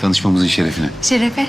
Tanışmamızın şerefine. Şerefe.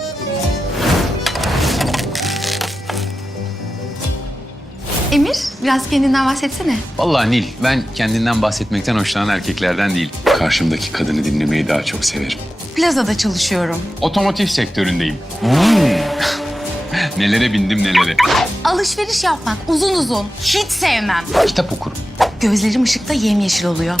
Emir, biraz kendinden bahsetsene. Vallahi Nil, ben kendinden bahsetmekten hoşlanan erkeklerden değil. Karşımdaki kadını dinlemeyi daha çok severim. Plazada çalışıyorum. Otomotiv sektöründeyim. nelere bindim nelere. Alışveriş yapmak uzun uzun. Hiç sevmem. Kitap okurum. Gözlerim ışıkta yemyeşil oluyor.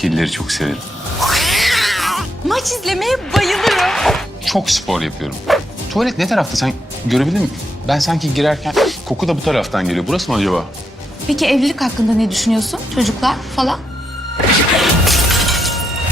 Kedileri çok severim. Maç izlemeye bayılırım. Çok spor yapıyorum. Tuvalet ne tarafta sen görebildin mi? Ben sanki girerken koku da bu taraftan geliyor. Burası mı acaba? Peki evlilik hakkında ne düşünüyorsun? Çocuklar falan?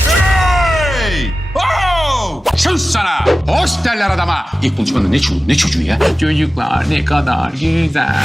Hey! Oh! Sus sana! Hoş derler adama. İlk buluşmada ne çocuğu, ne çocuğu ya? Çocuklar ne kadar güzel.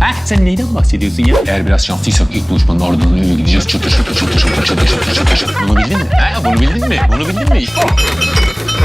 Ha, sen neyden bahsediyorsun ya? Eğer biraz şanslıysak ilk buluşmanın ardından öyle gideceğiz. Çıtır çıtır çıtır çıtır çıtır çıtır çıtır çıtır. Bunu bildin mi? Ha, bunu bildin mi? Bunu bildin mi? İşte,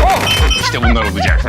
oh! İşte bunlar olacak.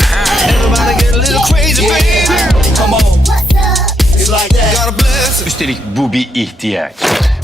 bu bir ihtiyaç.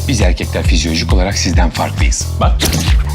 Biz erkekler fizyolojik olarak sizden farklıyız. Bak,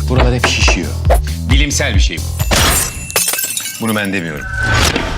burada hep şişiyor. Bilimsel bir şey bu. Bunu ben demiyorum.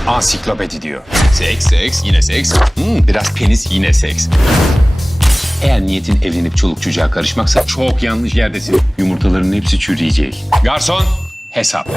Ansiklopedi diyor. Seks, seks, yine seks. Hmm, biraz penis, yine seks. Eğer niyetin evlenip çoluk çocuğa karışmaksa çok yanlış yerdesin. Yumurtaların hepsi çürüyecek. Garson, hesap.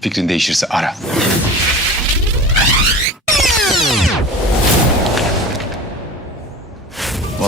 Fikrin değişirse ara.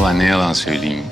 Valla ne yalan söyleyeyim.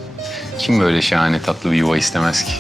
Kim böyle şahane tatlı bir yuva istemez ki?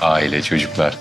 Aile, çocuklar.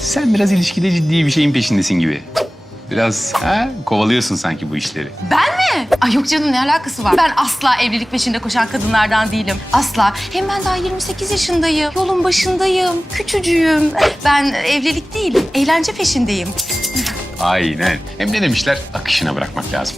Sen biraz ilişkide ciddi bir şeyin peşindesin gibi. Biraz ha, kovalıyorsun sanki bu işleri. Ben mi? Ay yok canım ne alakası var? Ben asla evlilik peşinde koşan kadınlardan değilim. Asla. Hem ben daha 28 yaşındayım. Yolun başındayım. Küçücüğüm. Ben evlilik değil, eğlence peşindeyim. Aynen. Hem ne demişler? Akışına bırakmak lazım.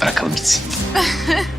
Bırakalım gitsin.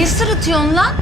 Ne sırıtıyorsun lan?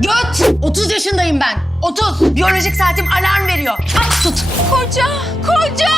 Göt! 30 yaşındayım ben. 30. Biyolojik saatim alarm veriyor. At tut. Koca, koca,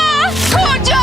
koca.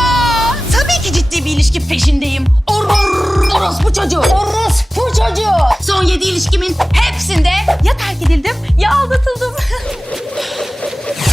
Tabii ki ciddi bir ilişki peşindeyim. Or, or, orospu çocuğu. Orospu çocuğu. Son 7 ilişkimin hepsinde ya terk edildim ya aldatıldım.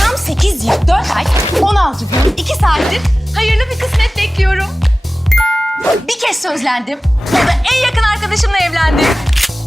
Tam 8 yıl, 4 ay, 16 gün, 2 saattir hayırlı bir kısmet bekliyorum. Bir kez sözlendim. O da en yakın arkadaşımla evlendim.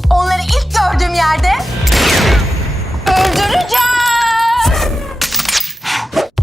Onları ilk gördüğüm yerde öldüreceğim.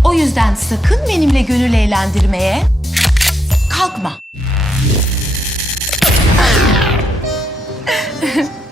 O yüzden sakın benimle gönül eğlendirmeye kalkma.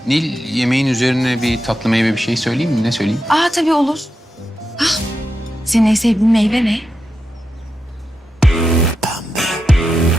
Nil yemeğin üzerine bir tatlı meyve bir şey söyleyeyim mi? Ne söyleyeyim? Aa tabii olur. Ah, senin en sevdiğin meyve ne?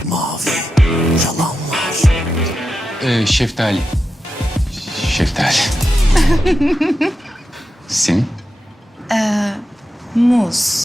Mavi. Yalanlar. Ee. Şeftali. Senin? Muz.